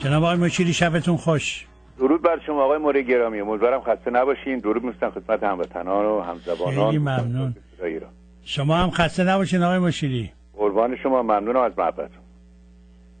جناب آقای مشیری شبتون خوش. درود بر شما آقای موری گرامی. امیدوارم خسته نباشین. درود میستن خدمت هموطنان و همزبانان. خیلی ممنون. شما هم خسته نباشین آقای مشیری. قربان شما. ممنونم از محبتتون.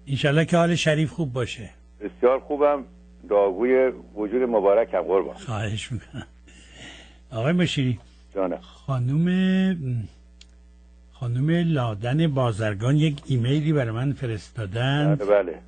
انشالله که حال شریف خوب باشه. بسیار خوبم. داغوی وجود مبارک هم قربان. خواهش می‌کنم. آقای مشیری. جانم. خانوم خانوم لادن بازرگان یک ایمیلی برای من فرستادن. بله بله.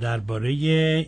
درباره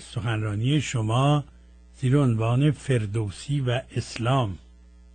سخنرانی شما زیر عنوان فردوسی و اسلام.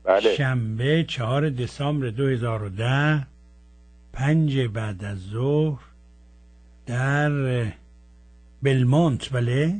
بله. شنبه چهار دسامبر 2010 پنج بعد از ظهر در بلمونت بله؟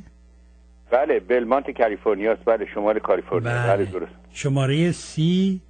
بله بلمونت کالیفرنیا بله شمال کالیفرنیا. بله, بله درست. شماره سی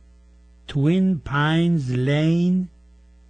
توین پاینز لین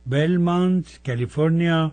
بلمونت کالیفرنیا.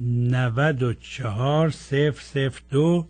94 صفر صفر دو.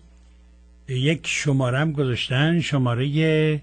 یک شمارم گذاشتن. شماره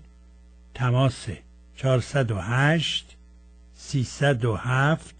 تماسه 408 307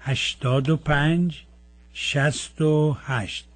85 68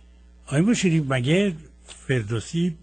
آقای مشیری مگه فردوسی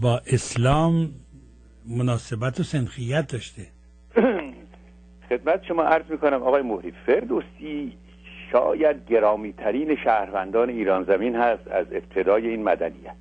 با اسلام مناسبت و سنخیت داشته؟ خدمت شما عرض می‌کنم آقای مهری فردوسی شاید گرامی ترین شهروندان ایران زمین هست از ابتدای این مدنیت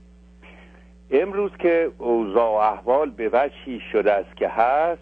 امروز که اوضاع و احوال به وجهی شده است که هست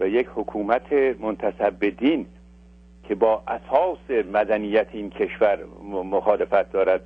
و یک حکومت منتصب به دین که با اساس مدنیت این کشور مخالفت دارد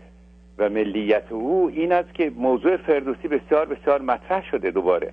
و ملیت او این است که موضوع فردوسی بسیار بسیار مطرح شده دوباره.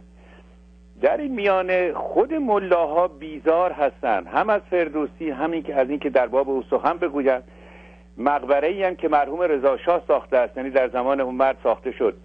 در این میانه خود ملاها بیزار هستند هم از فردوسی همین که از اینکه در باب او سخن بگویند مقبره ای هم که مرحوم رضا شاه ساخته است یعنی در زمان اون مرد ساخته شد.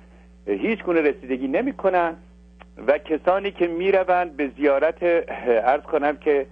هیچ گونه رسیدگی نمی‌کنن و کسانی که می‌روند به زیارت ارز کنم که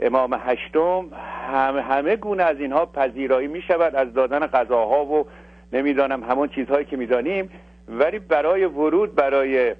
امام هشتم همه, همه گونه از اینها پذیرایی می شود از دادن غذاها و نمی‌دانم همون چیزهایی که می‌دانیم. ولی برای ورود برای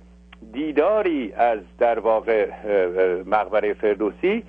دیداری از در واقع مقبره فردوسی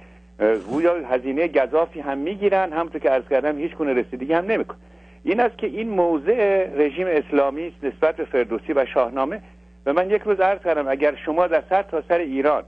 گویا هزینه گذافی هم می‌گیرن همونطور که عرض کردم هیچ گونه رسیدگی هم نمیکن این است که این موضع رژیم اسلامی نسبت به فردوسی و شاهنامه. و من یک روز عرض کردم اگر شما در سر تا سر ایران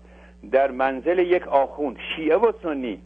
در منزل یک آخوند شیعه و سنی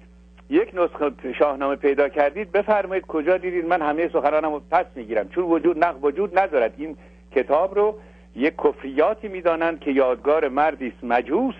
یک نسخه شاهنامه پیدا کردید بفرمایید کجا دیدید؟ من همه سخنانم رو پس می‌گیرم. چون وجود نق وجود ندارد این کتاب رو. یک کفریاتی می‌دانند که یادگار مردی است مجوس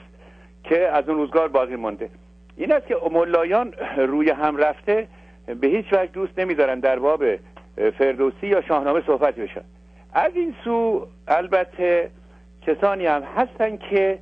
که از اون روزگار باقی مونده این است که ملایان روی هم رفته به هیچ وجه دوست نمیدارن در باب فردوسی یا شاهنامه صحبت بشن. از این سو البته کسانی هم هستن که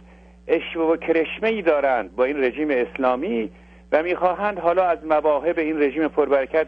اشوه و کرشمه ای دارند با این رژیم اسلامی و می‌خواهند حالا از مواهب این رژیم پربرکت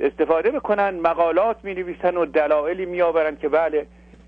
استفاده بکنن مقالات می نویسن و دلایلی می آورند که بله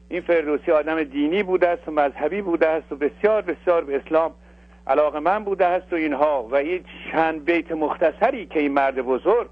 این فردوسی آدم دینی بوده است و مذهبی بوده است و بسیار بسیار به اسلام علاقه من بوده است و اینها و این چند بیت مختصری که این مرد بزرگ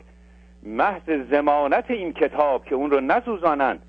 محض زمانت این کتاب که اون رو نسوزانند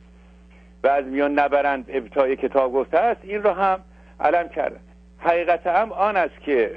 و از میان نبرند ابتای کتاب گفته است این رو هم علم کرده حقیقت هم آن است که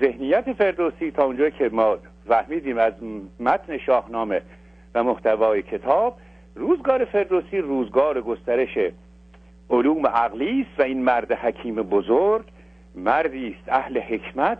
ذهنیت فردوسی تا اونجایی که ما فهمیدیم از متن شاهنامه و محتوای کتاب روزگار فردوسی روزگار گسترش علوم عقلی است و این مرد حکیم بزرگ مردی است اهل حکمت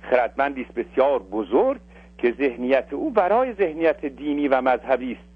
خردمندی است بسیار بزرگ که ذهنیت او برای ذهنیت دینی و مذهبی است.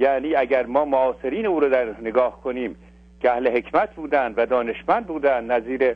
یعنی اگر ما معاصرین او رو در نگاه کنیم که اهل حکمت بودند و دانشمند بودند نظیر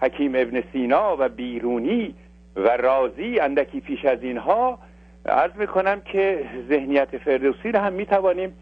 حکیم ابن سینا و بیرونی و رازی اندکی پیش از اینها عرض می‌کنم که ذهنیت فردوسی رو هم می‌توانیم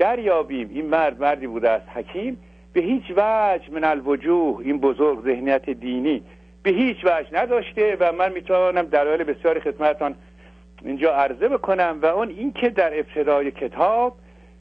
دریابیم. این مرد مردی بوده است حکیم. به هیچ وجه من الوجوه این بزرگ ذهنیت دینی به هیچ وجه نداشته و من می‌توانم دلایل بسیار خدمتان اینجا عرضه بکنم و اون اینکه در ابتدای کتاب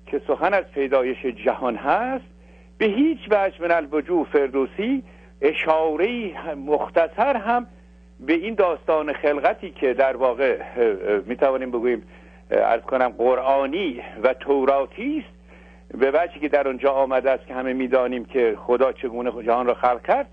که سخن از پیدایش جهان هست به هیچ وجه من الوجوه فردوسی اشاره مختصر هم به این داستان خلقتی که در واقع می‌توانیم بگوییم از کنم قرآنی و توراتی است. به وجهی که در اونجا آمده است که همه می‌دانیم که خدا چگونه جهان را خلق کرد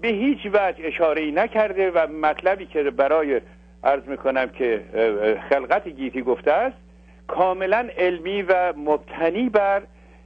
به هیچ وجه اشاره ای نکرده و مطلبی که برای عرض می‌کنم که خلقت گیتی گفته است کاملا علمی و مبتنی بر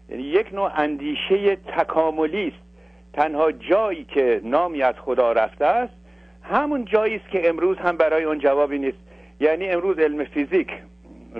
یک نوع اندیشه تکاملی است. تنها جایی که نامی از خدا رفته است همون جایی است که امروز هم برای اون جوابی نیست. یعنی امروز علم فیزیک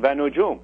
و نجوم.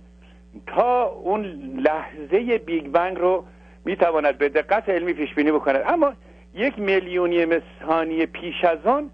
تا اون لحظه Big Bang رو می‌تواند به دقت علمی پیش بینی بکند. اما یک میلیونیم ثانیه پیش از آن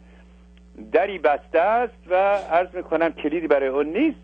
دری بسته است و عرض می‌کنم کلیدی برای اون نیست.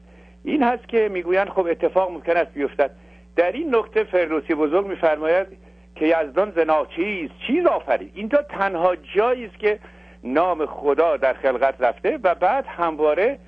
این هست که می‌گویند خب اتفاق ممکن است بیفتد. در این نقطه فردوسی بزرگ میفرماید که یزدان زنا چیز چیز آفرید. اینجا تنها جایی است که نام خدا در خلقت رفته و بعد همواره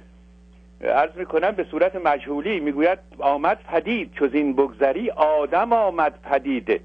عرض می‌کنم به صورت مجهولی می‌گوید آمد پدید چوز این بگذری آدم آمد پدیده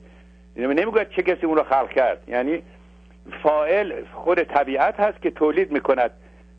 نمی‌گوید چه کسی اون رو خلق کرد. یعنی فائل خود طبیعت هست که تولید می‌کند.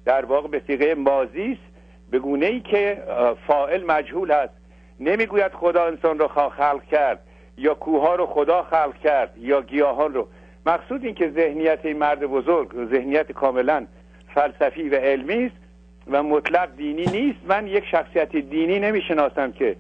در واقع به سیغه مازی است به گونه ای که فائل مجهول هست. نمی‌گوید خدا انسان رو خلق کرد یا کوها رو خدا خلق کرد یا گیاهان رو. مقصود این که ذهنیت این مرد بزرگ ذهنیت کاملا فلسفی و علمی است. و مطلق دینی نیست. من یک شخصیت دینی نمی‌شناسم که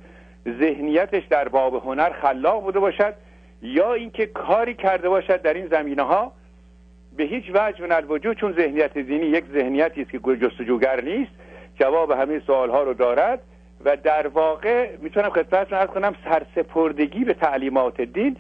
ذهنیتش در باب هنر خلاق بوده باشد یا اینکه کاری کرده باشد در این زمینه ها به هیچ وجه من الوجود چون ذهنیت دینی یک ذهنیتی است که جستجوگر نیست جواب همه سوال ها رو دارد و در واقع می‌تونم خدمتتون عرض کنم سرسپردگی به تعلیمات دین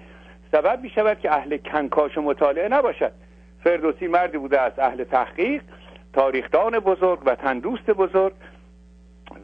سبب می شود که اهل کنکاش و مطالعه نباشد. فردوسی مردی بوده از اهل تحقیق. تاریخدان بزرگ و تندوست بزرگ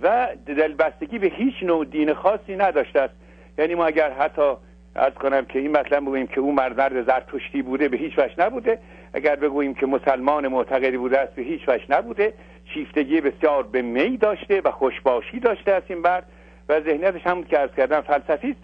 و دلبستگی به هیچ نوع دین خاصی نداشته است. یعنی ما اگر حتی از کنم که این مطلب بگوییم که او مرد زرتشتی بوده به هیچ وجه نبوده. اگر بگوییم که مسلمان معتقدی بوده است به هیچ وجه نبوده. شیفتگی بسیار به می داشته و خوشباشی داشته است این مرد و ذهنیتش هم که ارز کردن فلسفی است.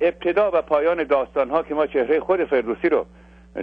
ابتدا و پایان داستان ها که ما چهره خود فردوسی رو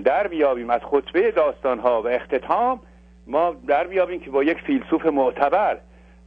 در بیابیم از خطبه داستان ها و اختتام ما در بیابیم که با یک فیلسوف معتبر.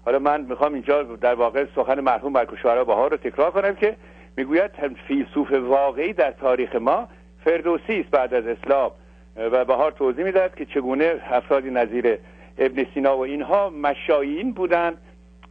حالا من می‌خوام اینجا در واقع سخن مرحوم برکوشورا بها رو تکرار کنم که می‌گوید فیلسوف واقعی در تاریخ ما فردوسی است بعد از اسلام. و بهار توضیح می‌داد که چگونه افرادی نظیر ابن سینا و اینها مشایین بودند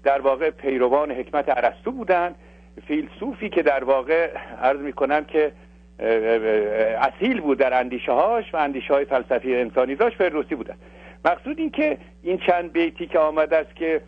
در واقع پیروان حکمت ارسطو بودند. فیلسوفی که در واقع عرض می‌کنم که اصیل بود در اندیشه هاش و اندیشه های فلسفی انسانی داشت فردوسی بودن مقصود این که این چند بیتی که آمده است که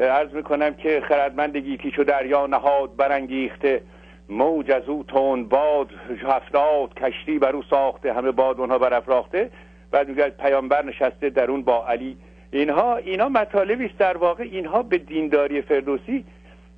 عرض می‌کنم که خردمند گیتی چو دریا نهاد برانگیخته موج از او تون باد هفتاد کشتی بر او ساخته همه باد اونها برافراخته بعد میگه پیامبر نشسته در اون با علی. اینها اینا مطالبی است در واقع اینها به دینداری فردوسی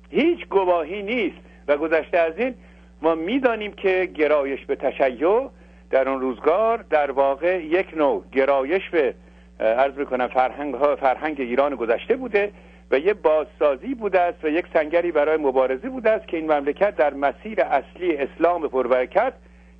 هیچ گواهی نیست. و گذشته از این ما می‌دانیم که گرایش به تشیع در اون روزگار در واقع یک نوع گرایش به عرض می‌کنم فرهنگ, ها فرهنگ ایران گذشته بوده و یه بازسازی بوده است و یک سنگری برای مبارزه بوده است که این مملکت در مسیر اصلی اسلام پربرکت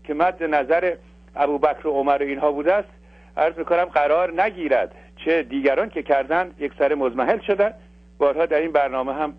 که مد نظر ابوبکر و عمر و اینها بوده است عرض می‌کنم قرار نگیرد. چه دیگران که کردن یک سر مزمحل شدن. بارها در این برنامه هم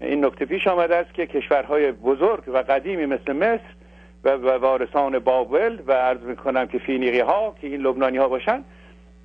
این نکته پیش آمده است که کشورهای بزرگ و قدیمی مثل مصر و وارثان بابل و عرض می‌کنم که فینیقی ها که این لبنانی ها باشن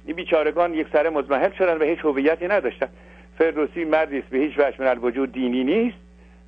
این بیچارگان یک سر مزمحل شدن و هیچ هویتی نداشتن. فردوسی مردی است به هیچ وجه من الوجود دینی نیست.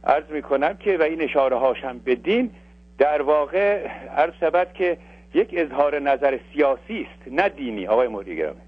عرض می‌کنم که و این اشاره هاش هم به دین در واقع عرض شود که یک اظهار نظر سیاسی است نه دینی. آقای موری گرامی.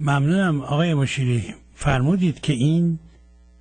ممنونم. آقای مشیری فرمودید که این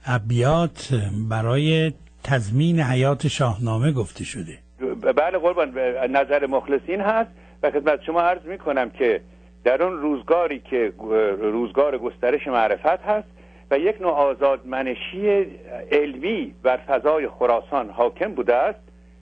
ابیات برای تضمین حیات شاهنامه گفته شده. بله قربان نظر مخلصین هست. و خدمت شما عرض می کنم که در اون روزگاری که روزگار گسترش معرفت هست و یک نوع آزادمنشی علمی بر فضای خراسان حاکم بوده است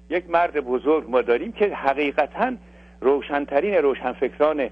یک مرد بزرگ ما داریم که حقیقتا روشنترین روشنفکران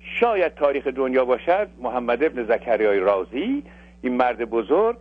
شاید تاریخ دنیا باشد محمد ابن زکریای رازی. این مرد بزرگ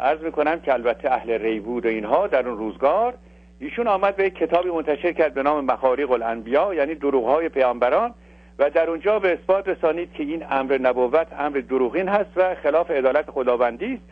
عرض می‌کنم که البته اهل ری بود و اینها در اون روزگار ایشون آمد به یک کتابی منتشر کرد به نام مخاریق الانبیا یعنی دروغهای پیامبران. و در اونجا به اثبات رسانید که این امر نبوت امر دروغین هست و خلاف عدالت خداوندی است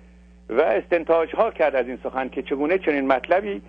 و استنتاج ها کرد از این سخن که چگونه چنین مطلبی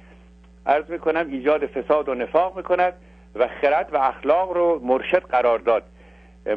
عرض می‌کنم ایجاد فساد و نفاق می‌کند و خرد و اخلاق رو مرشد قرار داد.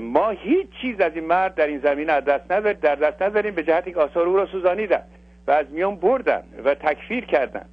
ما هیچ چیز از این مرد در این زمینه دست نداریم در دست نداریم به جهت که آثار او را سوزانیدن و از میان بردن و تکفیر کردن.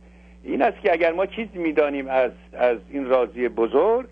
این است که اگر ما چیزی می‌دانیم از, از این رازی بزرگ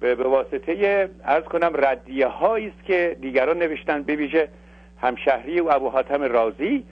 به, واسطه از کنم ردیه هایی است که دیگران نوشتن بویژه همشهری و ابو حاتم رازی.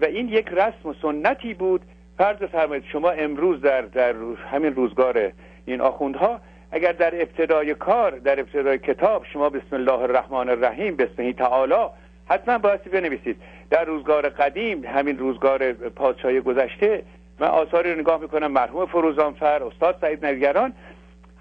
و این یک رسم و سنتی بود. فرض فرمایید شما امروز در, در همین روزگار این آخوندها اگر در ابتدای کار در ابتدای کتاب شما بسم الله الرحمن الرحیم بسم تعالی حتما بایستی بنویسید. در روزگار قدیم همین روزگار پادشاهی گذشته من آثاری رو نگاه می‌کنم مرحوم فروزانفر استاد سعید نویگران.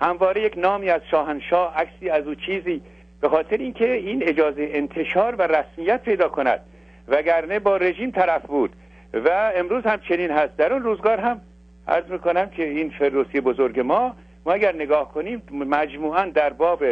همواره یک نامی از شاهنشاه عکسی از او چیزی به خاطر اینکه این اجازه انتشار و رسمیت پیدا کند وگرنه با رژیم طرف بود و امروز هم چنین هست. در اون روزگار هم عرض می‌کنم که این فردوسی بزرگ ما ما اگر نگاه کنیم مجموعا در باب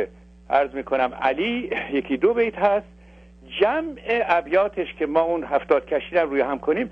عرض می‌کنم علی یکی دو بیت هست. جمع ابیاتش که ما اون هفتاد کشیدن روی هم کنیم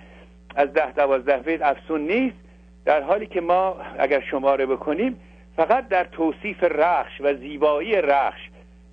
از ده دوازده بیت افسون نیست. در حالی که ما اگر شماره بکنیم فقط در توصیف رخش و زیبایی رخش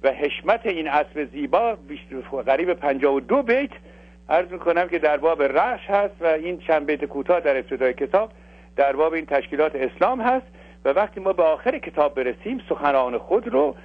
و حشمت این اسب زیبا قریب پنجاه و دو بیت عرض می‌کنم که در باب رخش هست و این چند بیت کوتاه در ابتدای کتاب در باب این تشکیلات اسلام هست و وقتی ما به آخر کتاب برسیم سخنان خود رو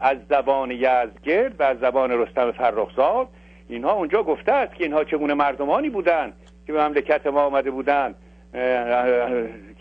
از زبان یزگرد و از زبان رستم فرخزاد اینها اونجا گفته است که اینها چگونه مردمانی بودند که به مملکت ما آمده بودند.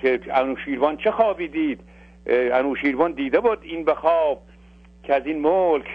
که انوشیروان چه خوابی دید انوشیروان دیده بود این به خواب که از این ملک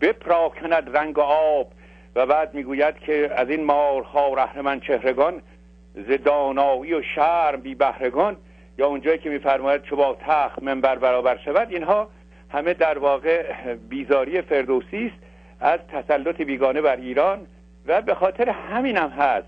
بپراکند رنگ آب و بعد می‌گوید که از این مارها من چهرگان ز دانایی و شرم بی بهرگان یا اونجایی که میفرماید چو با تخت منبر برابر شود اینها همه در واقع بیزاری فردوسی است از تسلط بیگانه بر ایران و به خاطر همین هم هست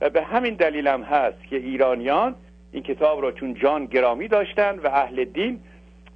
و به همین دلیل هم هست که ایرانیان این کتاب را چون جان گرامی داشتن و اهل دین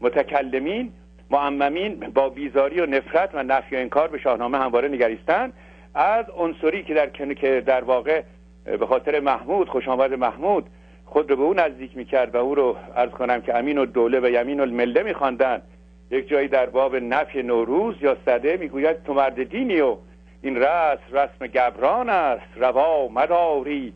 متکلمین معممین با بیزاری و نفرت و نفی و انکار به شاهنامه همواره نگریستن. از عنصری که در که در واقع به خاطر محمود خوش آمد محمود خود رو به او نزدیک می‌کرد و او رو ارز کنم که امین و دوله و یمین المله میخواندن یک جایی در باب نفی نوروز یا صده می‌گوید تو مرد دینی و این رسم رسم گبران است روا مداری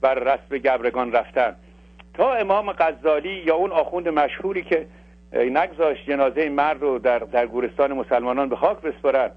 بر رسم گبرگان رفتن. تا امام غزالی یا اون آخوند مشهوری که نگذاشت جنازه مرد رو در, در گورستان مسلمانان به خاک بسپرن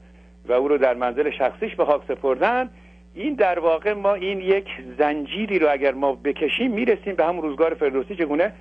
و او رو در منزل شخصیش به خاک سپردن. این در واقع ما این یک زنجیری رو اگر ما بکشیم می‌رسیم به همون روزگار فردوسی چگونه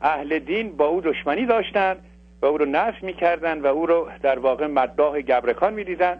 اهل دین با او دشمنی داشتن و او رو نفس می‌کردن و او رو در واقع مداح گبرکان می‌دیدن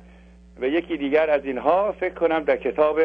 و یکی دیگر از اینها فکر کنم در کتاب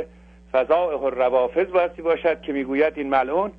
فضائح الروافض بایستی باشد که می‌گوید این ملعون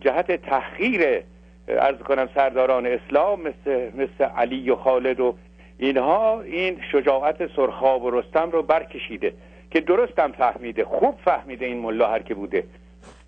جهت تحقیر ارز کنم سرداران اسلام مثل, مثل علی و خالد و اینها این شجاعت سرخاب و رستم رو برکشیده که درستم فهمیده خوب فهمیده این ملا هر که بوده.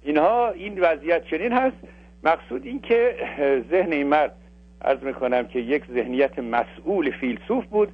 اینها این وضعیت چنین هست. مقصود این که ذهن این مرد ارز می‌کنم که یک ذهنیت مسئول فیلسوف بود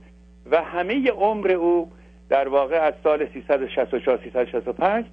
و همه عمر او در واقع از سال 364 365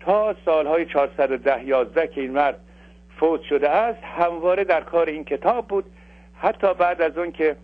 تا سالهای 410 11 که این مرد فوت شده است همواره در کار این کتاب بود. حتی بعد از اون که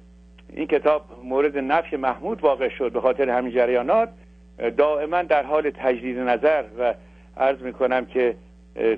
این کتاب مورد نفی محمود واقع شد به خاطر همین جریانات دائما در حال تجدید نظر و عرض می‌کنم که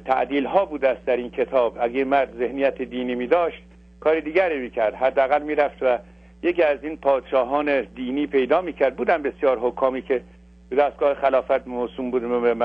تعدیل ها بود است در این کتاب. اگه مرد ذهنیت دینی می داشت کار دیگری می‌کرد. حداقل می‌رفت و یکی از این پادشاهان دینی پیدا می‌کرد. بودن بسیار حکامی که به دستگاه خلافت موسوم بود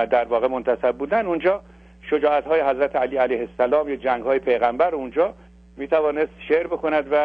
در واقع منتصب بودن. اونجا شجاعت های حضرت علی علیه السلام یا جنگ های پیغمبر اونجا می‌توانست شعر بکند و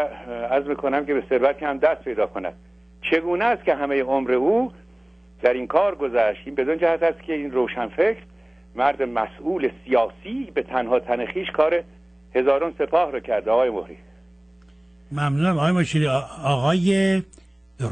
از می‌کنم که به ثروت هم دست پیدا کند. چگونه است که همه عمر او در این کار گذشت؟ این بدون جهت است که این روشنفکر مرد مسئول سیاسی به تنها تنخیش کار هزارون سپاه رو کرده آقای مهری ممنونم. آقای مشیری آقای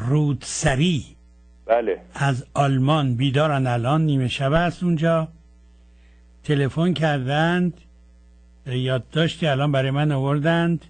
رودسری بله. از آلمان بیدارن الان نیمه شب است اونجا. تلفن کردند. یادداشتی الان برای من آوردند.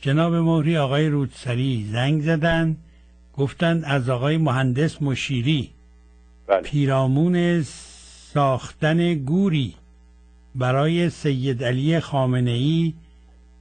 جناب مهری آقای رودسری زنگ زدن. گفتند از آقای مهندس مشیری. بله. پیرامون ساختن گوری. برای سید علی خامنه ای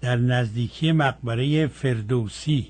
در نزدیکی مقبره فردوسی.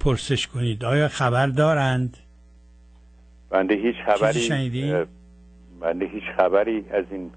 پرسش کنید. آیا خبر دارند؟ بنده هیچ خبری بنده هیچ خبری از این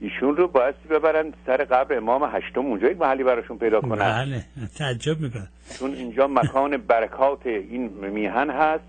ایشون رو باید ببرن سر قبر امام هشتم اونجا یک محلی براشون پیدا کنن. بله تعجب می‌کنم. چون اینجا مکان برکات این میهن هست.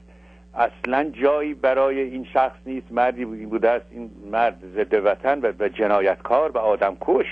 اصلا جایی برای این شخص نیست. مردی بوده است. این مرد ضد وطن و جنایتکار و آدمکش.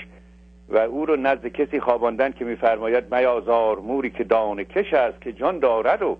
و او رو نزد کسی خواباندن که میفرماید میازار موری که دانه کش است که جان دارد و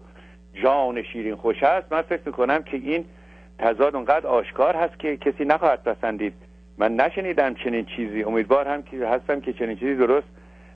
جان شیرین خوش است. من فکر می‌کنم که این تضاد اونقدر آشکار هست که کسی نخواهد پسندید. من نشنیدم چنین چیزی. امیدوار هم که هستم که چنین چیزی درست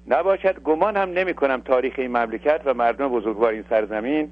نباشد. گمان هم نمی کنم تاریخ این مملکت و مردم بزرگوار این سرزمین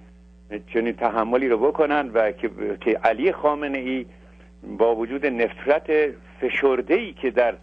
چنین تحملی رو بکنن و که, که علی خامنه ای با وجود نفرت فشرده ای که در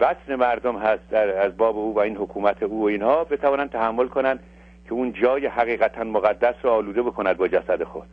بسن مردم هست در از باب او و این حکومت او و اینها بتوانند تحمل کنند که اون جای حقیقتا مقدس رو آلوده بکند با جسد خود.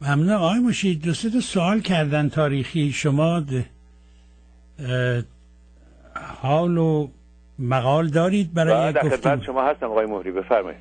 ممنون. آقای مشید دو سه سوال کردن تاریخی. شما حال و مقال دارید برای بله، گفتگو؟ شما هستم آقای مهری بفرمایید.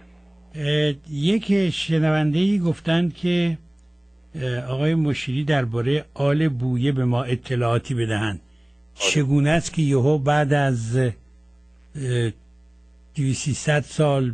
یک شنونده ای گفتند که آقای مشیری درباره آل بویه به ما اطلاعاتی بدهند. آره. چگونه است که یهو بعد از 300 سال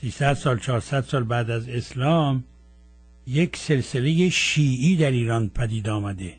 300 سال 400 سال بعد از اسلام یک سلسله شیعی در ایران پدید آمده.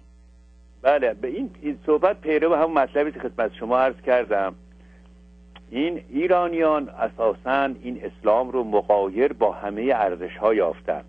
بله به این, صحبت پیرو هم مطلبی که خدمت شما عرض کردم. این ایرانیان اساسا این اسلام رو مقایر با همه ارزش ها یافتن.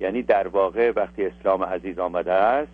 یعنی در واقع وقتی اسلام عزیز آمده است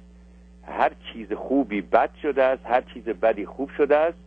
هر چیز خوبی بد شده است هر چیز بدی خوب شده است.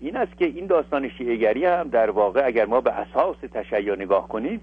این است که این داستان شیعگری هم در واقع اگر ما به اساس تشیع نگاه کنیم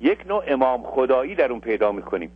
یک نوع امام خدایی در اون پیدا می‌کنیم.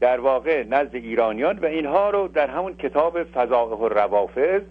در واقع نزد ایرانیان و اینها رو در همون کتاب فضائح الروافض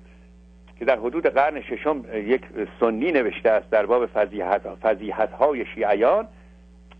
که در حدود قرن ششم یک سنی نوشته است در باب فضیحت, فضیحت های شیعیان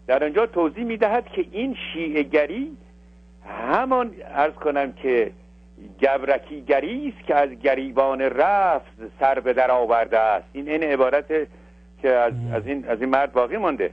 در آنجا توضیح می‌دهد که این شیعگری همان ارز کنم که گبرکیگری است که از گریبان رفت سر به در آورده است. این این عبارت که از, از, این, از این مرد باقی مانده.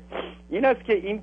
این است که این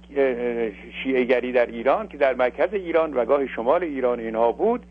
شیعگری در ایران که در مرکز ایران و گاه شمال ایران اینها بود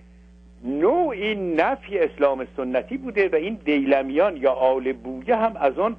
نوعی نفی اسلام سنتی بوده و این دیلمیان یا آل بویه هم از آن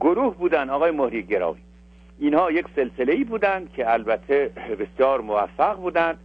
گروه بودن آقای مهری گراوی اینها یک سلسله ای بودند که البته بسیار موفق بودند.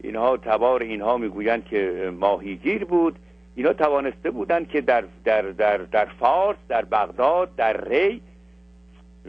اینها تبار اینها می‌گویند که ماهیگیر بود. اینا توانسته بودند که در, در, در, در فارس در بغداد در ری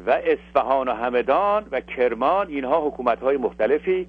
و اصفهان و همدان و کرمان اینها حکومت های مختلفی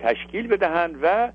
تشکیل بدهند و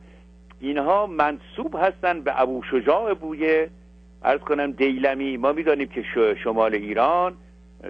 اینها منصوب هستند به ابو شجاع بویه. ارز کنم دیلمی. ما می‌دانیم که شمال ایران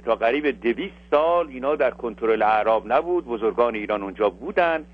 تا قریب دویست سال اینا در کنترل اعراب نبود. بزرگان ایران اونجا بودند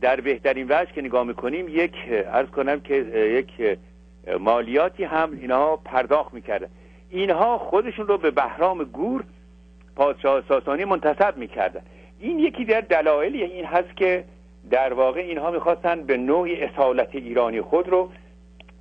در بهترین وجه که نگاه می‌کنیم یک ارز کنم که یک مالیاتی هم اینها پرداخت می‌کردن اینها خودشون رو به بهرام گور پادشاه ساسانی منتصب می‌کردن این یکی در دلایلی این هست که در واقع اینها می‌خواستن به نوعی اصالت ایرانی خود رو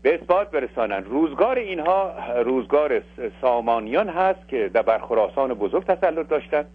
به اثبات برسانن. روزگار اینها روزگار سامانیان هست که در برخراسان بزرگ تسلط داشتن.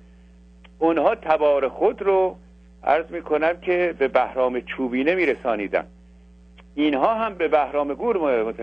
اونها تبار خود رو عرض می‌کنم که به بهرام چوبینه میرسانیدن اینها هم به بهرام گور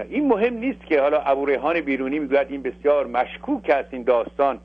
این مهم نیست که حالا ابو ریحان بیرونی می‌گوید این بسیار مشکوک است این داستان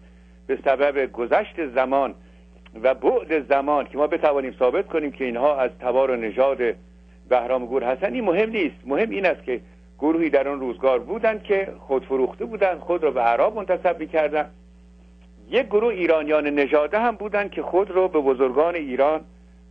به سبب گذشت زمان و بعد زمان که ما بتوانیم ثابت کنیم که اینها از تبار و نژاد بهرام گور هستن این مهم نیست. مهم این است که گروهی در آن روزگار بودند که خود فروخته بودند خود را به عرب منتصب می‌کردن یک گروه ایرانیان نژاده هم بودند که خود را به بزرگان ایران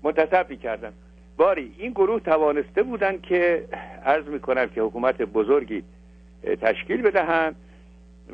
منتصب می‌کردن باری این گروه توانسته بودند که عرض می‌کنم که حکومت بزرگی تشکیل بدهند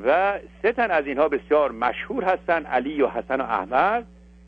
و سه تن از اینها بسیار مشهور هستند علی و حسن و احمد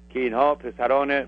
که اینها پسران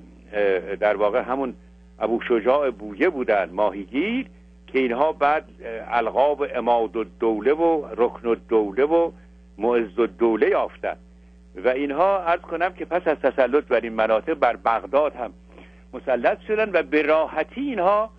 در واقع همون ابو شجاع بویه بودند ماهیگیر که اینها بعد القاب اماد و دوله و رکن و دوله و معز و دوله یافتند و اینها عرض کنم که پس از تسلط بر این مناطق بر بغداد هم مسلط شدن و به راحتی اینها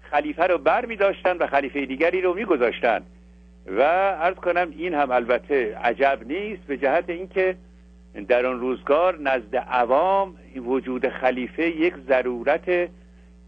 خلیفه رو بر می داشتن و خلیفه دیگری رو می گذاشتن و عرض کنم این هم البته عجب نیست به جهت اینکه در آن روزگار نزد عوام وجود خلیفه یک ضرورت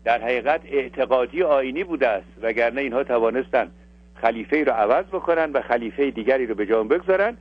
در حقیقت اعتقادی آینی بوده است. وگرنه اینها توانستند خلیفه رو عوض بکنن و خلیفه دیگری رو به جان بگذارن.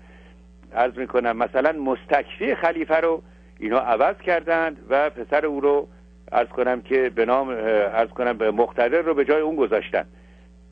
عرض می‌کنم مثلا مستکفی خلیفه رو اینها عوض کردند و پسر او رو ارز کنم که به نام ارز کنم مقتدر رو به جای اون گذاشتن.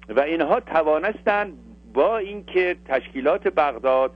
و اینها توانستند با اینکه تشکیلات بغداد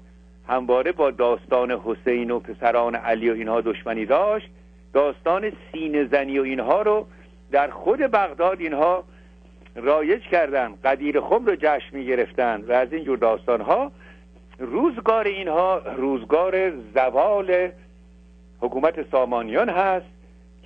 همواره با داستان حسین و پسران علی و اینها دشمنی داشت داستان سینه زنی و اینها رو در خود بغداد اینها رایج کردن قدیر خم رو جشن می گرفتن و از این جور داستان ها روزگار اینها روزگار زوال حکومت سامانیان هست.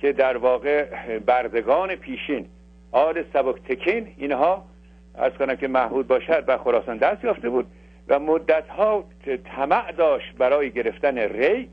که در واقع بردگان پیشین آل سبکتکین اینها از کنم که محمود باشد و خراسان دست یافته بود و مدت ها طمع داشت برای گرفتن ری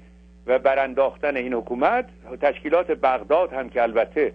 و برانداختن این حکومت. تشکیلات بغداد هم که البته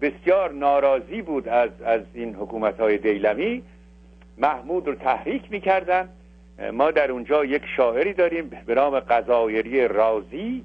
بسیار ناراضی بود از, از این حکومت های دیلمی محمود رو تحریک می‌کردن. ما در اونجا یک شاعری داریم به نام قضایری رازی.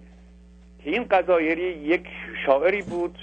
این قضایری یک شاعری بود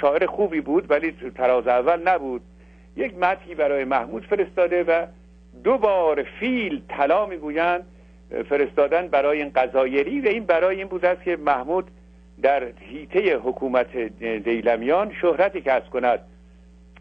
شاعر خوبی بود ولی تراز اول نبود. یک متنی برای محمود فرستاده و دو بار فیل طلا می‌گویند فرستادن برای این قضایری. و این برای این بود است که محمود در هیته حکومت دیلمیان شهرتی کسب کند.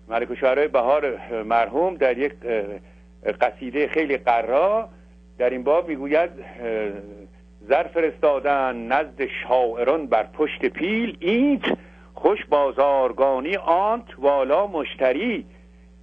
ملک شعرهای بهار مرحوم در یک قصیده خیلی قرا در این باب می‌گوید زر فرستادن نزد شاعران بر پشت پیل اینت خوش بازارگانی آنت والا مشتری.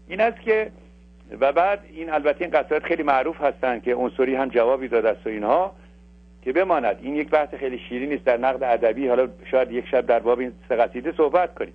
این است که و بعد این البته این قصائد خیلی معروف هستند که عنصری هم جوابی داد است و اینها که بماند. این یک بحث خیلی شیرین است در نقد ادبی. حالا شاید یک شب در باب این سه قصیده صحبت کنیم.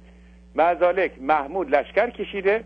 معذالک محمود لشکر کشیده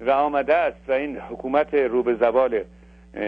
و آمده است و این حکومت رو به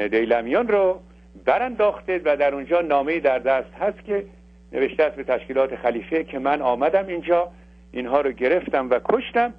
دیلمیان رو برانداخته و در اونجا نامه در دست هست که نوشته است به تشکیلات خلیفه که من آمدم اینجا اینها رو گرفتم و کشتم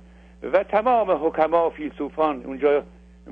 و تمام حکما فیلسوفان اونجا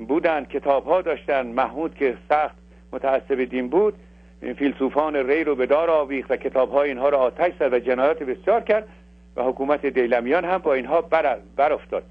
بودن کتاب ها داشتن محمود که سخت متعصب دین بود فیلسوفان ری رو به دار آویخت و کتاب های اینها رو آتش زد و جنایات بسیار کرد و حکومت دیلمیان هم با اینها بر, بر افتاد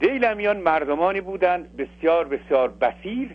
دیلمیان مردمانی بودند بسیار بسیار بسیر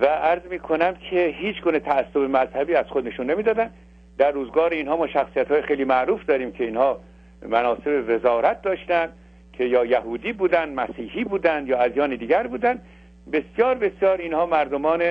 و عرض می کنم که هیچ گونه تعصب مذهبی از خود نشون نمی‌دادن. در روزگار اینها ما شخصیت های خیلی معروف داریم که اینها مناصب وزارت داشتن که یا یهودی بودن مسیحی بودن یا ادیان دیگر بودن. بسیار بسیار اینها مردمان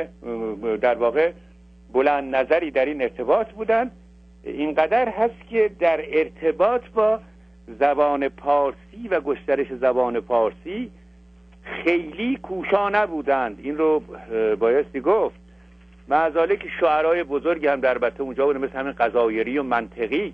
در واقع بلند نظری در این ارتباط بودن. اینقدر هست که در ارتباط با زبان پارسی و گسترش زبان پارسی خیلی کوشا نبودند. این رو بایستی گفت. معذاله که شعرهای بزرگی هم در بطه اونجا بودن مثل همین قضایری و منطقی.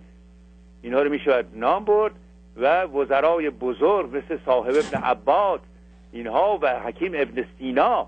اینها رو می‌شود نام برد و وزرای بزرگ مثل صاحب ابن عباد اینها و حکیم ابن سینا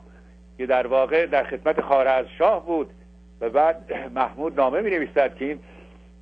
که در واقع در خدمت خارز شاه بود. و بعد محمود نامه می نویسد که این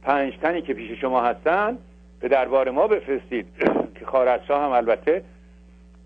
پنج تنی که پیش شما هستن به دربار ما بفرستید. که خارز شاه هم البته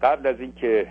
قبل از اینکه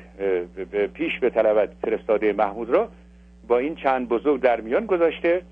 پیش به طلبت فرستاده محمود را با این چند بزرگ در میان گذاشته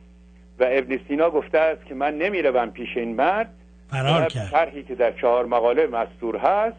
و ابن سینا گفته است که من نمی‌روم پیش این مرد. فرار کرد. طرحی که در چهار مقاله مستور هست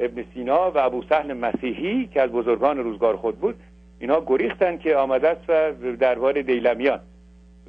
ابن سینا و ابو سهل مسیحی که از بزرگان روزگار خود بود اینا گریختن که آمده است و دربار دیلمیان.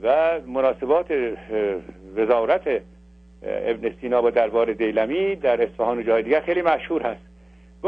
و مناسبات وزارت ابن سینا با دربار دیلمی در اصفهان و جای دیگر خیلی مشهور هست.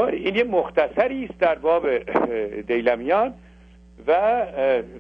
این یه مختصری است در باب دیلمیان و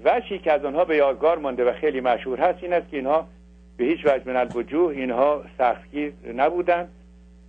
وشی که از آنها به یادگار مانده و خیلی مشهور هست این است که اینها به هیچ وجه من الوجوه اینها سختگیر نبودند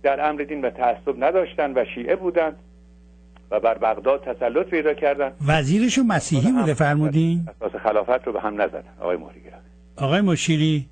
در امر دین و تعصب نداشتند و شیعه بودند و بر بغداد تسلط پیدا کردن وزیرشون مسیحی بوده فرمودین؟ اساس خلافت رو به هم نزدن آقای مهری آقای مشیری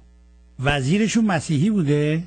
وزیرشون مسیحی بوده؟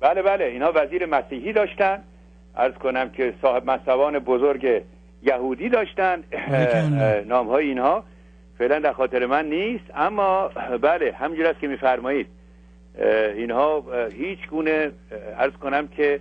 بله بله اینا وزیر مسیحی داشتن ارز کنم که صاحب مصبان بزرگ یهودی داشتن. نام های اینها. فعلا در خاطر من نیست اما بله همجور است که میفرمایید. اینها هیچ گونه ارز کنم که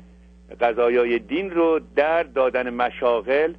قضایای دین رو در دادن مشاغل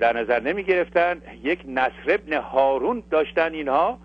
در نظر نمی گرفتن یک نصر ابن هارون داشتن اینها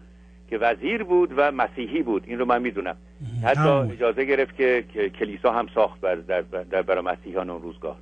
که وزیر بود و مسیحی بود. این رو من می‌دونم. حتی. اجازه گرفت که که کلیسا هم ساخت بر در, در برای مسیحیان اون روزگار.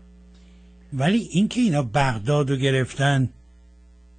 ولی اینکه اینا بغداد رو گرفتن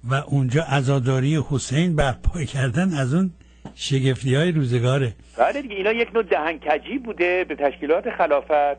و اونجا عزاداری حسین برپا کردن از اون شگفتی های روزگاره. بله دیگه اینا یک نوع دهنکجی بوده به تشکیلات خلافت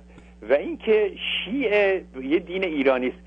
و اینکه شیعه یه دین ایرانی است.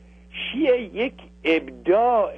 شیعه یک ابداع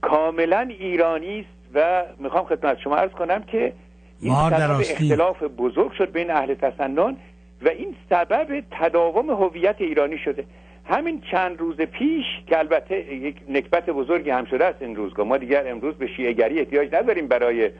کاملا ایرانی است و می‌خوام خدمت شما عرض کنم که این سبب. اختلاف بزرگ شد بین اهل تسنن و این سبب تداوم هویت ایرانی شده. همین چند روز پیش که البته یک نکبت بزرگی هم شده است این روزگاه ما دیگر امروز به شیعهگری احتیاج نداریم برای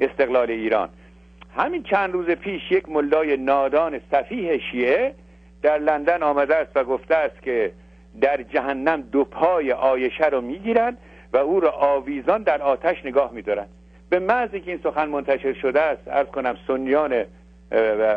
استقلال ایران. همین چند روز پیش یک ملای نادان صفیح شیعه در لندن آمده است و گفته است که در جهنم دو پای آیشه رو می‌گیرند و او را آویزان در آتش نگاه میدارند. به محض که این سخن منتشر شده است ارز کنم سنیان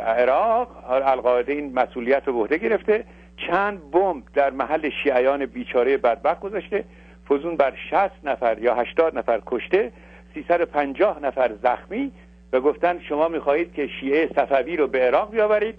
عراق القاعده این مسئولیت رو به عهده گرفته. چند بمب در محل شیعیان بیچاره بدبخت گذاشته. فزون بر 60 نفر یا 80 نفر کشته. 350 نفر زخمی و گفتن شما می‌خواهید که شیعه صفوی رو به عراق بیاورید.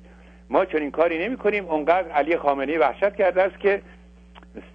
ما چون این کاری نمی کنیم اونقدر علی خامنه‌ای وحشت کرده است که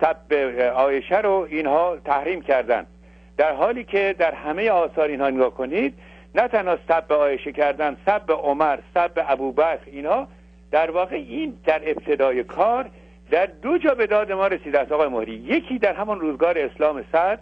سب آیشه رو اینها تحریم کردن. در حالی که در همه آثار اینها نگاه کنید نه تنها سب آیشه کردن سب عمر سب ابوبکر اینها در واقع این در ابتدای کار در دو جا به داد ما رسیده است آقای مهری. یکی در همان روزگار اسلام صد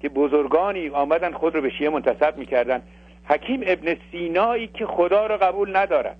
که بزرگانی آمدن خود رو به شیعه منتصب می‌کردن. حکیم ابن سینایی که خدا را قبول ندارد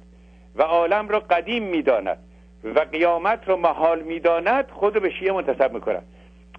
و عالم را قدیم می‌داند و قیامت را محال می‌داند خود رو به شیعه منتصب می‌کند.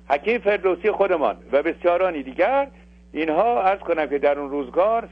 حکیم فردوسی خودمان و بسیارانی دیگر. اینها از کنم که در اون روزگار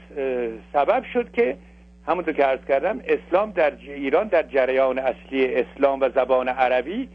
سبب شد که همونطور که عرض کردم اسلام در ایران در جریان اصلی اسلام و زبان عربی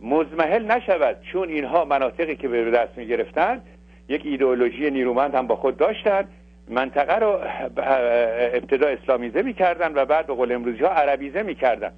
مزمحل نشود. چون اینها مناطقی که به دست می گرفتن یک ایدئولوژی نیرومند هم با خود داشتن منطقه رو ابتدا اسلامیزه می‌کردن و بعد به قول امروزی ها عربیزه می‌کردن.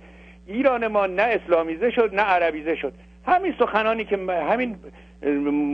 ایران ما نه اسلامیزه شد نه عربیزه شد. همین سخنانی که همین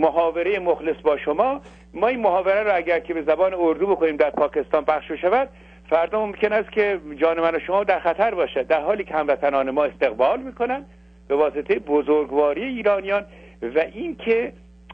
محاوره مخلص با شما ما این محاوره رو اگر که به زبان اردو بکنیم در پاکستان پخش شود فردا ممکن است که جان من و شما در خطر باشد. در حالی که هموطنان ما استقبال می‌کنن به واسطه بزرگواری ایرانیان و اینکه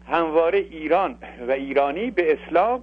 همواره ایران و ایرانی به اسلام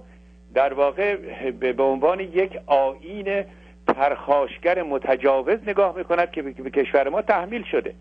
در واقع به عنوان یک آیین پرخاشگر متجاوز نگاه می‌کند که به کشور ما تحمیل شده.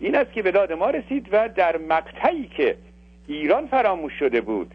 این است که به ما رسید و در مقطعی که ایران فراموش شده بود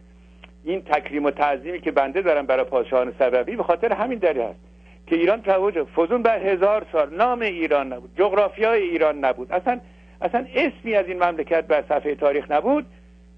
این تکریم و تعظیمی که بنده دارم برای پادشاهان صفوی به خاطر همین دلیل است که ایران توجه فزون بر هزار سال نام ایران نبود جغرافیای ایران نبود. اصلا اصلا اسمی از این مملکت بر صفحه تاریخ نبود.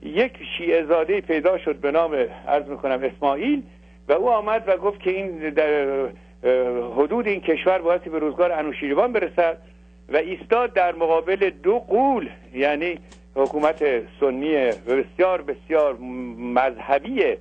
یک شیعه زاده پیدا شد به نام عرض می‌کنم اسماعیل و او آمد و گفت که این در حدود این کشور بایستی به روزگار انوشیروان برسد. و ایستاد در مقابل دو قول یعنی حکومت سنی بسیار بسیار مذهبی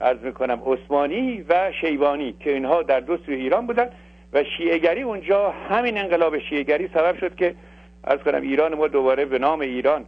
از می‌کنم عثمانی و شیبانی که اینها در دو سوی ایران بودن و شیعهگری اونجا همین انقلاب شیعهگری سبب شد که از کنم ایران ما دوباره به نام ایران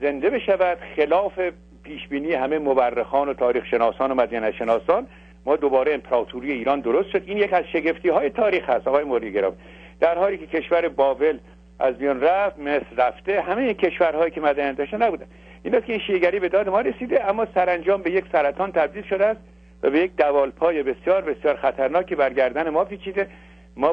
زنده بشود. خلاف پیشبینی همه مورخان و تاریخ شناسان و مدینه شناسان ما دوباره امپراتوری ایران درست شد. این یک از شگفتی های تاریخ هست آقای موری گرام در حالی که کشور بابل از میان رفت مصر رفته همه این کشورهایی که مدنیت داشتن نبودن. این است که این شیعهگری به داد ما رسیده اما سرانجام به یک سرطان تبدیل شده است و به یک دوالپای بسیار بسیار خطرناکی بر گردن ما پیچیده. ما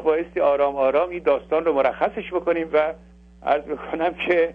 بایستی آرام آرام این داستان رو مرخصش بکنیم و عرض می‌کنم که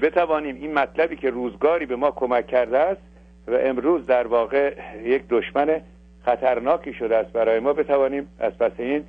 بتوانیم این مطلبی که روزگاری به ما کمک کرده است و امروز در واقع یک دشمن خطرناکی شده است برای ما بتوانیم از پس این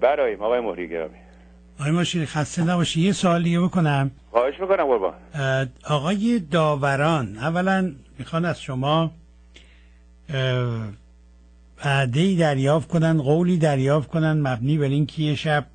براییم آقای مهری گرامی. آقای مشیری خسته نباشی. یه سوال دیگه بکنم. خواهش می‌کنم قربان. آقای داوران اولا می‌خوان از شما وعده دریافت کنن قولی دریافت کنن مبنی بر اینکه یه شب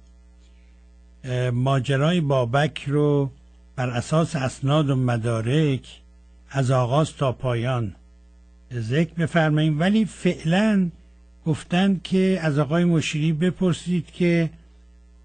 ماجرای بابک رو بر اساس اسناد و مدارک از آغاز تا پایان ذکر بفرمایید ولی فعلا گفتن که از آقای مشیری بپرسید که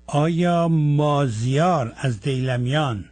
آیا مازیار از دیلمیان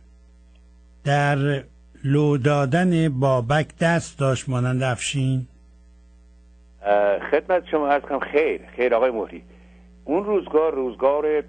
در لو دادن بابک دست داشت مانند افشین؟ خدمت شما از کنم خیر خیر آقای مهری اون روزگار روزگار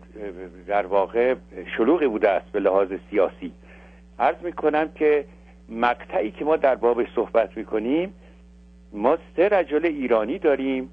در واقع شلوغی بوده است به لحاظ سیاسی. عرض می‌کنم که مقطعی که ما در باب صحبت می‌کنیم ما سه رجل ایرانی داریم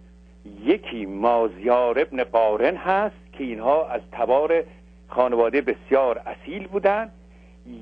یکی مازیار ابن قارن هست که اینها از تبار خانواده بسیار اصیل بودند.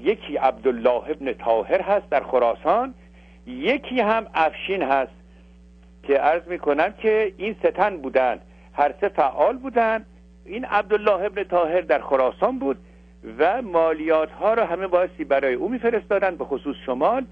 یکی عبدالله ابن طاهر هست در خراسان. یکی هم افشین هست که عرض می‌کنم که این ستن بودند. هر سه فعال بودند. این عبدالله ابن طاهر در خراسان بود و مالیات ها رو همه بایستی برای او میفرستادن به خصوص شمال.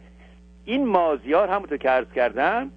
این مازیار همونطور که عرض کردم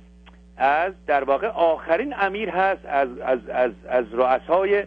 از در واقع آخرین امیر هست از, از, از, از رؤسای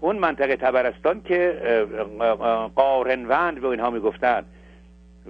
اون منطقه تبرستان که قارنوند به اینها می‌گفتن.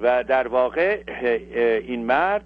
و در واقع این مرد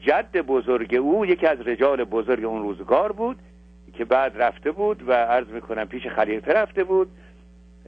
جد بزرگ او یکی از رجال بزرگ اون روزگار بود که بعد رفته بود و عرض می‌کنم پیش خلیفه رفته بود.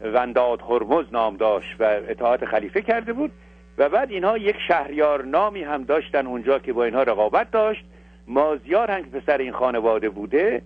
ونداد هرمز نام داشت و اطاعت خلیفه کرده بود. و بعد اینها یک شهریار نامی هم داشتن اونجا که با اینها رقابت داشت. مازیار هم که پسر این خانواده بوده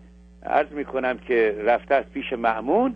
عرض می‌کنم که رفته از پیش معمون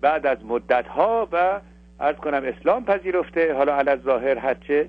بعد از مدت ها و عرض کنم اسلام پذیرفته حالا علی ظاهر هرچه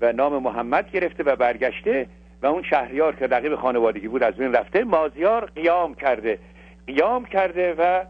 و نام محمد گرفته و برگشته و اون شهریار که رقیب خانوادگی بود از بین رفته مازیار قیام کرده. قیام کرده و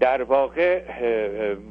در واقع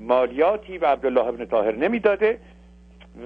مالیاتی و عبدالله ابن طاهر نمی‌داده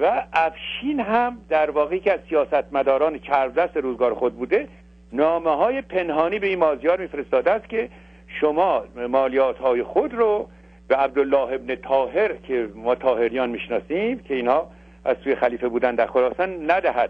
و افشین هم در واقعی که از سیاستمداران چربدست روزگار خود بوده نامه های پنهانی به این مازیار میفرستاده است که شما مالیات های خود رو به عبدالله ابن طاهر که ما طاهریان می‌شناسیم که اینها از سوی خلیفه بودن در خراسان ندهد.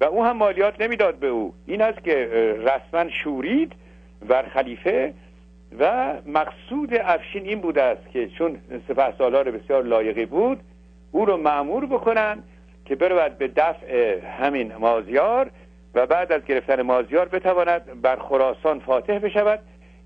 و او هم مالیات نمی‌داد به او. این است که رسما شورید بر خلیفه و مقصود افشین این بوده است که چون سپه سالار بسیار لایقی بود او رو معمور بکنن که برود به دفع همین مازیار و بعد از گرفتن مازیار بتواند بر خراسان فاتح بشود.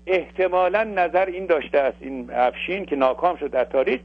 احتمالا نظر این داشته است این افشین که ناکام شد در تاریخ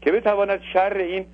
که بتواند شر این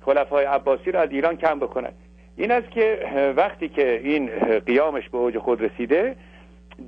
خلفای عباسی را از ایران کم بکند. این است که وقتی که این قیامش به اوج خود رسیده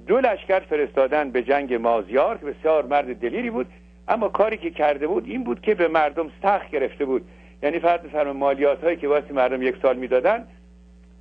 دو لشکر فرستادن به جنگ مازیار که بسیار مرد دلیری بود اما کاری که کرده بود این بود که به مردم سخت گرفته بود. یعنی فرد فرم مالیات هایی که واسه مردم یک سال می‌دادن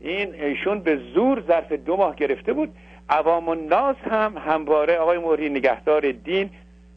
این ایشون به زور ظرف دو ماه گرفته بود. عوام الناس هم همواره آقای موری نگهدار دین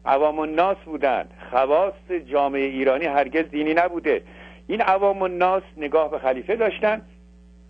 عوام الناس بودند. خواص جامعه ایرانی هرگز دینی نبوده. این عوام الناس نگاه به خلیفه داشتن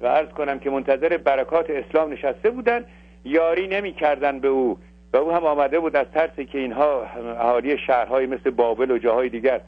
و عرض کنم که منتظر برکات اسلام نشسته بودن. یاری نمی کردن به او و او هم آمده بود از ترسی که اینها اهالی شهرهای مثل بابل و جاهای دیگر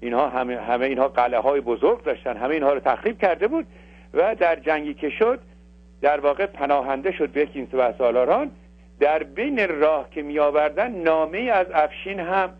اینها همه, همه اینها قلعه های بزرگ داشتن همه اینها رو تخریب کرده بود. و در جنگی که شد در واقع پناهنده شد به یک این سالاران. در بین راه که می آوردن نامه از افشین هم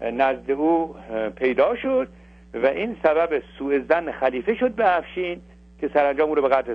نزد او پیدا شد و این سبب سوء زن خلیفه شد به افشین که سرانجام او رو به قتل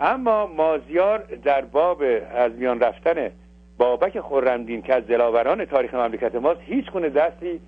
اما مازیار در باب از میان رفتن بابک خرمدین که از دلاوران تاریخ مملکت ماست هیچ گونه دستی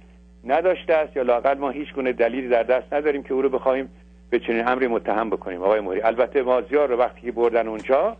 نداشته است یا لاقل ما هیچ گونه دلیلی در دست نداریم که او رو بخوایم به چنین امری متهم بکنیم. آقای موری البته مازیار رو وقتی که بردن اونجا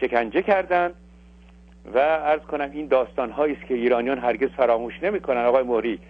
شکنجه کردن و عرض کنم این داستان است که ایرانیان هرگز فراموش نمی‌کنن. آقای موری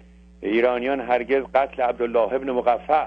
ایرانیان هرگز قتل عبدالله ابن مقفع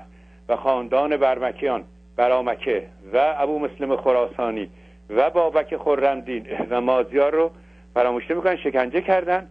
و خاندان برمکیان برامکه و ابو مسلم خراسانی و بابک خرمدین و مازیار رو فراموش نمی‌کنن. شکنجه کردن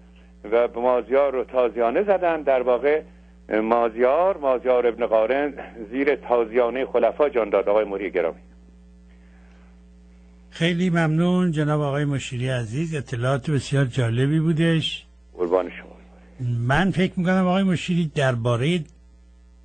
و مازیار رو تازیانه زدن. در واقع مازیار مازیار ابن قارن زیر تازیانه خلفا جان داد آقای موری گرامی. خیلی ممنون جناب آقای مشیری عزیز اطلاعات بسیار جالبی بودش. قربان شما. من فکر می‌کنم آقای مشیری درباره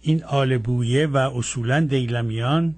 این آلبویه و اصولا دیلمیان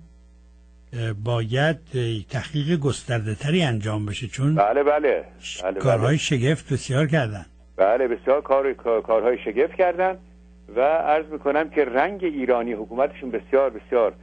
باید تحقیق گسترده تری انجام بشه چون بله بله, بله کارهای بله. شگفت بسیار کردن. بله بسیار کار کارهای شگفت کردن. و عرض می‌کنم که رنگ ایرانی حکومتشون بسیار بسیار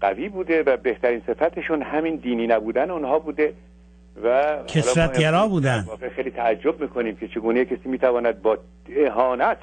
قوی بوده و بهترین صفتشون همین دینی نبودن اونها بوده و کسرتگرا بودن. خیلی تعجب می‌کنیم که چگونه کسی می‌تواند با اهانت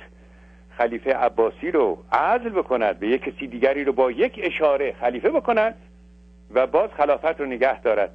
خلیفه عباسی رو عزل بکند به یک کسی دیگری رو با یک اشاره خلیفه بکند و باز خلافت رو نگه دارد.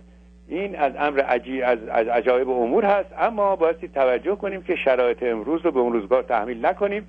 این از امر عجیب از, از عجایب امور هست اما بایستی توجه کنیم که شرایط امروز رو به اون روزگار تحمیل نکنیم.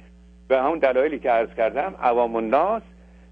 به همون دلایلی که عرض کردم عوام الناس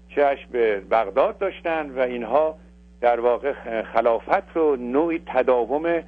چشم به بغداد داشتن و اینها در واقع خلافت رو نوعی تداوم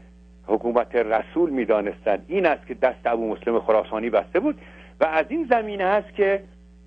حکومت رسول می‌دانستند این است که دست ابو مسلم خراسانی بسته بود و از این زمینه هست که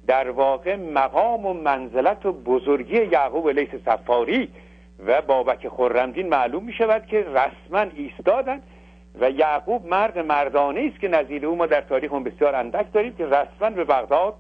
در واقع مقام و منزلت و بزرگی یعقوب لیس سفاری و بابک خرمدین معلوم می شود که رسما ایستادند و یعقوب مرد مردانه است که نظیر او ما در تاریخ هم بسیار اندک داریم که رسما به بغداد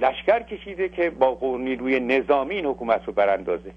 لشکر کشیده که با نیروی نظامی این حکومت رو براندازه.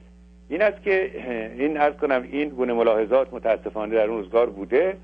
این است که این ارز کنم این گونه ملاحظات متاسفانه در اون روزگار بوده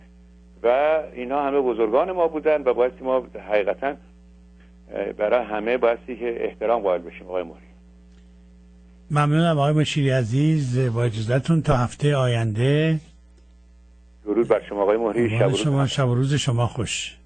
و اینا همه بزرگان ما بودن و بایستی ما حقیقتا برای همه بایستی که احترام قائل بشیم. آقای موری. ممنونم آقای مشیری عزیز. با اجازتون تا هفته آینده درود بر شما آقای مهری. شب شما شب روز شما خوش.